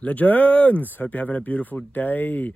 Legends! Hope you're having a beautiful day.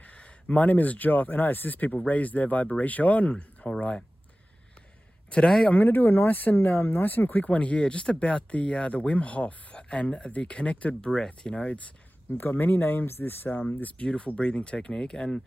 My name is Joff and I assist people raise their vibration. All right. Today I'm going to do a nice and um, nice and quick one here, just about the uh, the Wim Hof and the connected breath. You know, it's got many names. This um, this beautiful breathing technique, and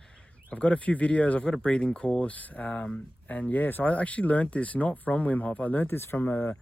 I've got a few videos. I've got a breathing course, um, and yeah, so I actually learned this not from Wim Hof. I learned this from a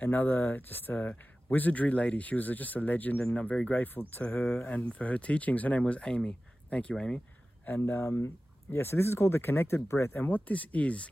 another just a wizardry lady. She was just a legend, and I'm very grateful to her and for her teachings. Her name was Amy. Thank you, Amy. And um, yeah, so this is called the connected breath, and what this is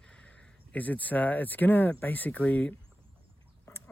is it's uh, it's gonna basically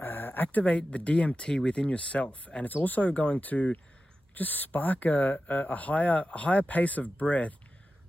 uh, activate the DMT within yourself, and it's also going to just spark a, a, a higher a higher pace of breath,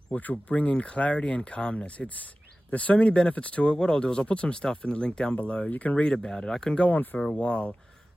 which will bring in clarity and calmness. It's there's so many benefits to it. What I'll do is I'll put some stuff in the link down below. You can read about it. I can go on for a while,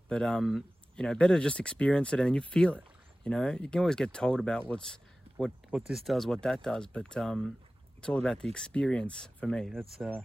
but um, you know, better just experience it and then you feel it. You know, you can always get told about what's what what this does, what that does, but um, it's all about the experience for me. That's uh,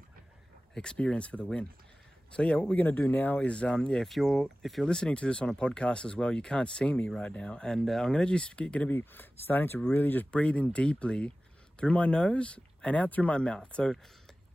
experience for the win. So yeah, what we're going to do now is um, yeah, if you're if you're listening to this on a podcast as well, you can't see me right now, and uh, I'm going to just going to be starting to really just breathe in deeply through my nose and out through my mouth. So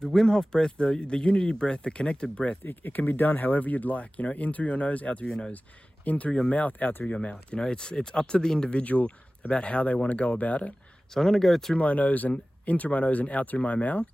the Wim Hof breath, the the unity breath, the connected breath, it, it can be done however you'd like. You know, in through your nose, out through your nose, in through your mouth, out through your mouth. You know, it's it's up to the individual about how they want to go about it. So I'm going to go through my nose and in through my nose and out through my mouth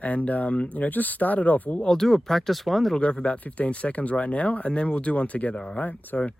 and um, you know just start it off i'll do a practice one that'll go for about 15 seconds right now and then we'll do one together all right so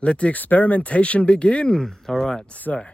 let the experimentation begin all right so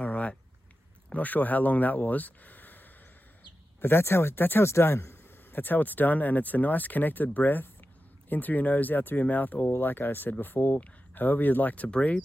all right i'm not sure how long that was but that's how it, that's how it's done. That's how it's done, and it's a nice connected breath in through your nose, out through your mouth, or like I said before, however you'd like to breathe.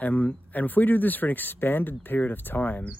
And and if we do this for an expanded period of time,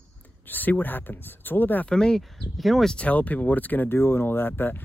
just see what happens. It's all about for me. You can always tell people what it's going to do and all that, but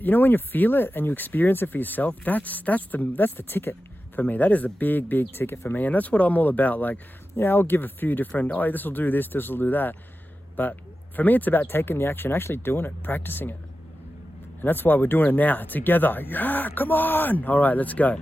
you know when you feel it and you experience it for yourself, that's that's the that's the ticket for me. That is the big big ticket for me, and that's what I'm all about. Like, yeah, I'll give a few different. Oh, this will do this, this will do that, but for me, it's about taking the action, actually doing it, practicing it. And that's why we're doing it now together. Yeah, come on. All right, let's go.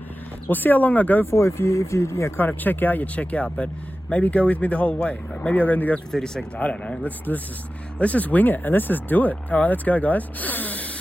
We'll see how long I go for. If you if you, you know kind of check out, you check out. But maybe go with me the whole way. Maybe I'm going to go for 30 seconds. I don't know. Let's let's just let's just wing it and let's just do it. All right, let's go, guys.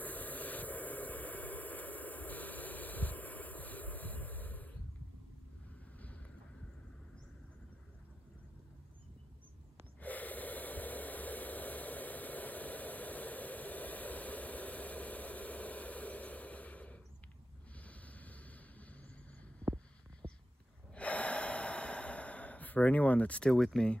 For anyone that's still with me,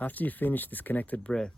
after you finish this connected breath,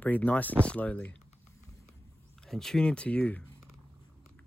breathe nice and slowly and tune into you.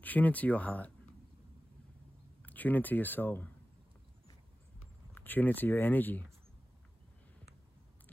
Tune into your heart. Tune into your soul. Tune into your energy.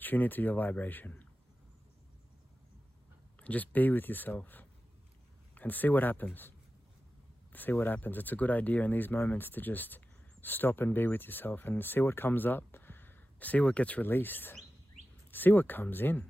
Tune into your vibration. And just be with yourself and see what happens. See what happens. It's a good idea in these moments to just stop and be with yourself and see what comes up See what gets released. See what comes in.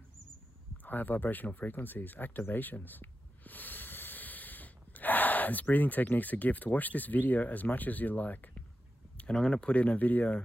Higher vibrational frequencies, activations. This breathing technique's a gift. Watch this video as much as you like. And I'm going to put in a video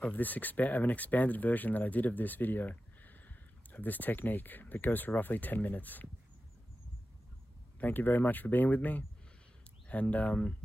of this expa- of an expanded version that I did of this video, of this technique that goes for roughly 10 minutes. Thank you very much for being with me. And um,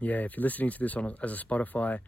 yeah, if you're listening to this on as a Spotify,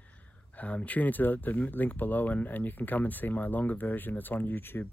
um, tune into the, the link below and, and you can come and see my longer version that's on YouTube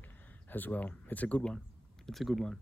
as well. It's a good one. It's a good one.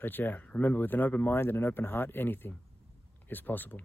But yeah, remember with an open mind and an open heart, anything is possible.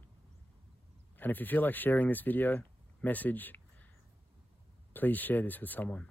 And if you feel like sharing this video, message, please share this with someone.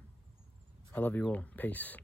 I love you all. Peace.